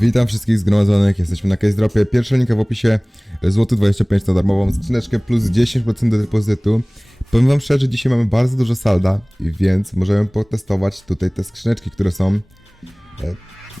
Witam wszystkich zgromadzonych, jesteśmy na Case Dropie. Pierwsza linka w opisie, złoty 25 na darmową skrzyneczkę plus 10% do depozytu. Powiem wam szczerze, dzisiaj mamy bardzo dużo salda, więc możemy potestować tutaj te skrzyneczki, które są. E,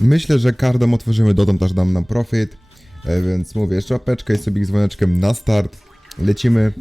Myślę, że każdą otworzymy, dotąd aż dam nam profit, E, więc mówię, jeszcze łapeczkę i sobie z dzwoneczkiem na start. Lecimy.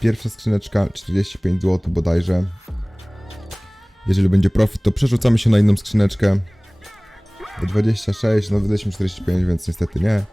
Pierwsza skrzyneczka, 45 zł bodajże. Jeżeli będzie profit, to przerzucamy się na inną skrzyneczkę. 26, no wydaliśmy 45, więc niestety nie.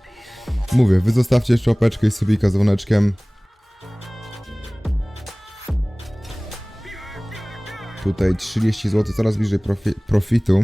Mówię, wy zostawcie jeszcze łapeczkę i subika z dzwoneczkiem. Tutaj 30 zł, coraz bliżej profi profitu.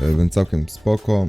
E, Więc całkiem spoko.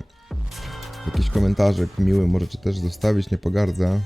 Jakiś komentarze miły możecie też zostawić, nie pogardza.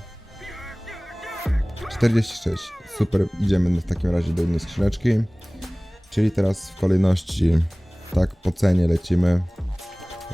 46, super, idziemy w takim razie do innej skrzyneczki. Czyli teraz w kolejności, tak po cenie lecimy.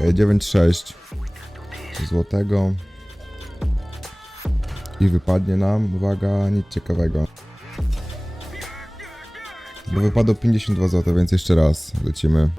E, 9,6 złotego. I wypadnie nam, uwaga, nic ciekawego. Bo wypadło 52 zł, więc jeszcze raz lecimy.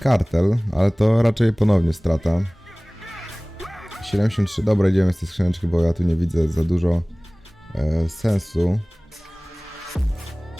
Kartel, ale to raczej ponownie strata. 73, dobra, idziemy z tej skrzyneczki, bo ja tu nie widzę za dużo e, sensu.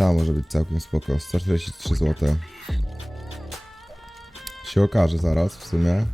Ta może być całkiem spoko, 143 zł. Się okaże zaraz w sumie.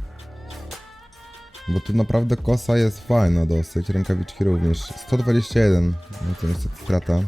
Bo tu naprawdę kosa jest fajna dosyć, rękawiczki również. 121, no to niestety strata.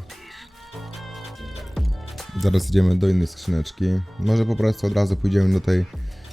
Zaraz idziemy do innej skrzyneczki. Może po prostu od razu pójdziemy do tej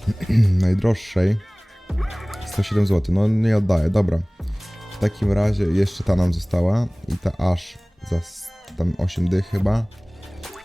najdroższej. 107 zł, no nie oddaję, dobra. W takim razie jeszcze ta nam została i ta aż za tam 8 dych chyba.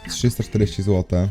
340 zł.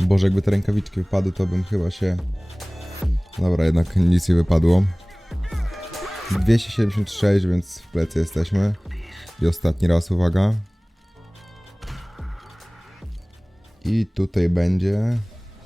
Boże, jakby te rękawiczki wypadły, to bym chyba się... Dobra, jednak nic nie wypadło. 276, więc w plecy jesteśmy. I ostatni raz, uwaga. I tutaj będzie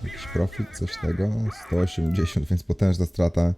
jakiś profit, coś tego. 180, więc potężna strata.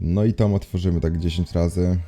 No i tam otworzymy tak 10 razy.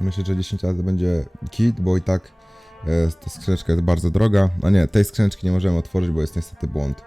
Myślę, że 10 razy będzie kit, bo i tak ta skrzyneczka jest bardzo droga. A nie, tej skrzyneczki nie możemy otworzyć, bo jest niestety błąd.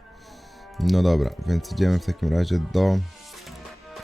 No dobra, więc idziemy w takim razie do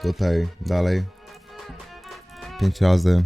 tutaj dalej. 5 razy.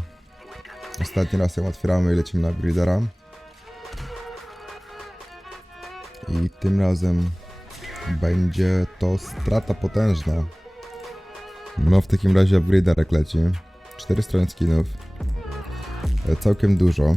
Ostatni raz ją otwieramy i lecimy na gridera. I tym razem będzie to strata potężna. No w takim razie upgraderek leci. 4 strony skinów. E, Całkiem dużo.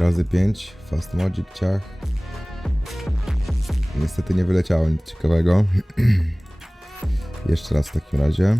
Razy 5. Fast Magic ciach. Niestety nie wyleciało nic ciekawego. Jeszcze raz w takim razie.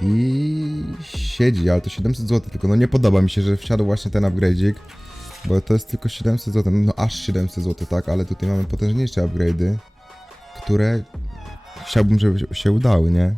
I siedzi, ale to 700 zł, tylko no nie podoba mi się, że wsiadł właśnie ten upgrade'ik. Bo to jest tylko 700 zł, no aż 700 zł, tak, ale tutaj mamy potężniejsze upgrade'y, które chciałbym, żeby się udały, nie?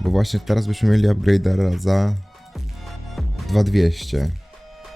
Bo właśnie teraz byśmy mieli upgrade'a za 2200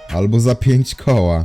albo za 5 koła.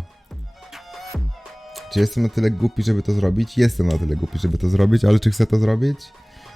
Czy jestem na tyle głupi, żeby to zrobić? Jestem na tyle głupi, żeby to zrobić, ale czy chcę to zrobić?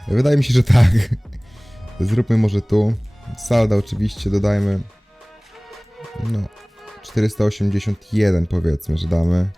Wydaje mi się, że tak. Zróbmy może tu. Salda oczywiście dodajmy. No, 481 powiedzmy, że damy.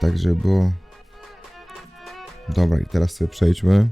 Tak, żeby było... Dobra, i teraz sobie przejdźmy.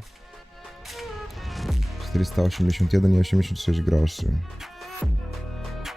481 i 86 groszy.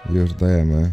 Już dajemy.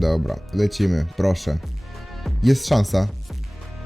Dobra, lecimy, proszę. Jest szansa.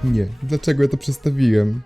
Nie, dlaczego ja to przestawiłem?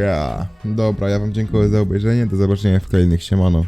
Ja. Dobra, ja wam dziękuję za obejrzenie. Do zobaczenia w kolejnych siemano.